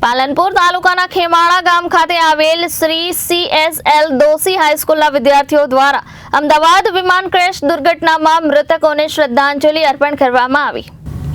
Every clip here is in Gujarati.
પાલનપુર તાલુકાના ખેમાળા ગામ ખાતે આવેલ શ્રી સીએસએલ દોશી હાઈસ્કૂલના વિદ્યાર્થીઓ દ્વારા અમદાવાદ વિમાન ક્રેશ દુર્ઘટનામાં મૃતકોને શ્રદ્ધાંજલિ અર્પણ કરવામાં આવી.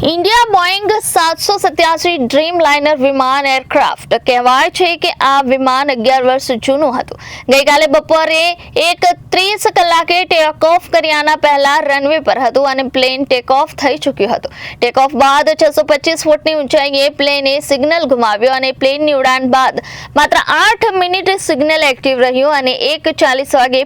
ઇન્ડિયા બોઈંગ સાતસો સત્યાસી ડ્રીમ લાઇનર વિમાન એરક્રાફ્ટ. કહેવાય છે કે આ વિમાન અગિયાર વર્ષ જૂનું હતું. ગઈકાલે બપોરે એક ત્રીસ કલાકે ટેક ઓફ કર્યાના પહેલા રનવે પર હતું અને પ્લેન ટેક ઓફ થઈ ચૂક્યું હતું. ટેક ઓફ બાદ છસો પચીસ ફૂટની ઊંચાઈએ પ્લેને સિગ્નલ ગુમાવ્યો અને પ્લેનની ઉડાન બાદ માત્ર આઠ મિનિટ સિગ્નલ એક્ટિવ રહ્યું અને એક ચાલીસ વાગે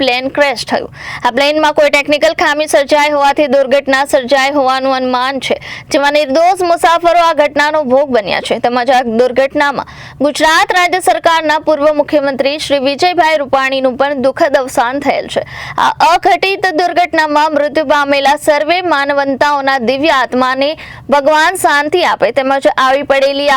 પ્લેન ક્રેશ થયું. આ પ્લેનમાં કોઈ ટેકનિકલ ખામી સર્જાઈ હોવાથી દુર્ઘટના સર્જાઈ હોવાનું અનુમાન છે. જેમાં નિર્દોષ મુસાફરો આ ઘટનાનો ભોગ બન્યા છે. તેમજ આ દુર્ઘટનામાં ગુજરાત રાજ્ય સરકારના પૂર્વ મુખ્યમંત્રી શ્રી વિજયભાઈ રૂપાણીનું પણ દુઃખદ અવસાન થયેલ છે. આ અઘટિત દુર્ઘટનામાં મૃત્યુ પામેલા સર્વે માનવંતાઓના દિવ્ય આત્માને ભગવાન શાંતિ આપે. તેમજ આવી પડેલી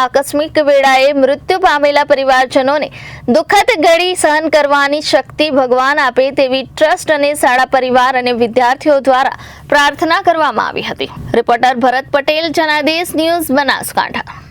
આકસ્મિક વેળાએ મૃત્યુ પામેલા પરિવારજનોને દુઃખદ ઘડી સહન કરવાની શક્તિ ભગવાન આપે તેવી ટ્રસ્ટ અને શાળા પરિવાર અને વિદ્યાર્થીઓ દ્વારા પ્રાર્થના કરવામાં આવી હતી. Reporter Bharat Patel Janadesh news Banaskantha.